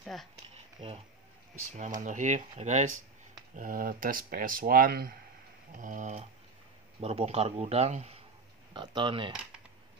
Ya. Ya. Bismillahirrahmanirrahim. Ya guys. Eh, tes PS1 eh, baru bongkar gudang. Gak tahu nih.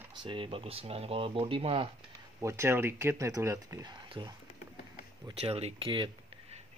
Masih bagus enggaknya kalau body mah bocel dikit nih tuh lihat. Tuh. Bocel dikit.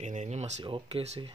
Ininya masih oke sih.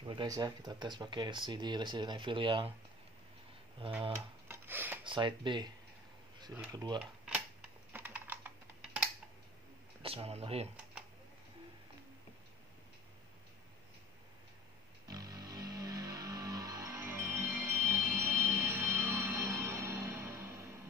Coba guys ya, kita tes pakai CD Resident Evil yang eh, side B. CD kedua. Bismillahirrahmanirrahim.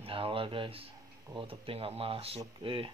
Nyala guys. Oh tapi nggak masuk. Eh.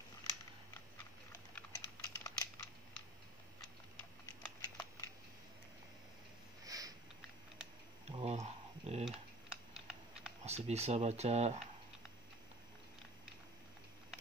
Oh, eh. Masih bisa baca.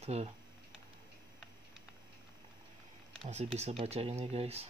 Tuh. Masih bisa baca ini guys.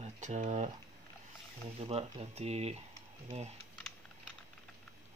Baca. Ini coba ganti ini.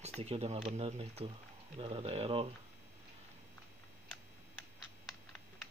Sticknya udah nggak bener nih tuh. Udah ada error.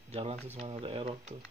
Jalan tuh cuma ada error tuh.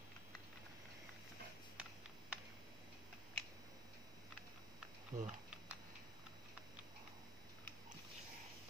Coba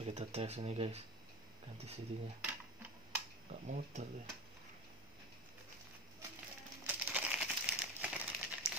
kita tes ini guys. Ganti CD nya nggak muter deh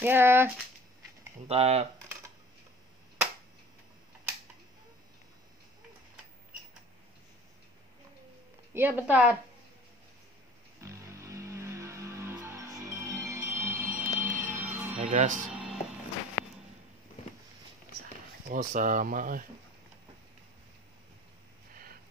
Ya. bentar Iya bentar. ya guys oh sama eh.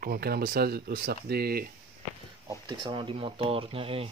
kemungkinan besar rusak di optik sama di motornya eh.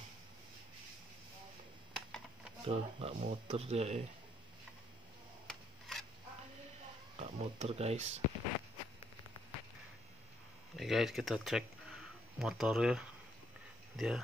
Tuh nggak muter dia eh. Nggak muter guys. Ya guys kita cek motornya dia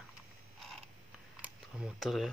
tuh muter ya.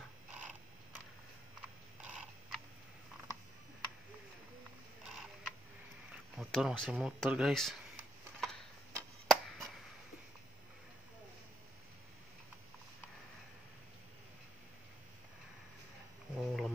Motor masih muter guys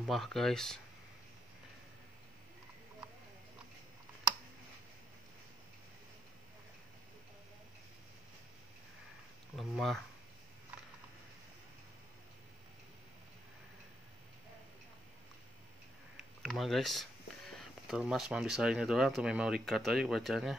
lemah guys. Lemah. Lemah guys. Betul mas. Cuma bisa ini doang tuh memori card aja bacanya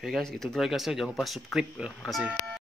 oke guys. Itu dulu guys ya. Jangan lupa subscribe ya. Makasih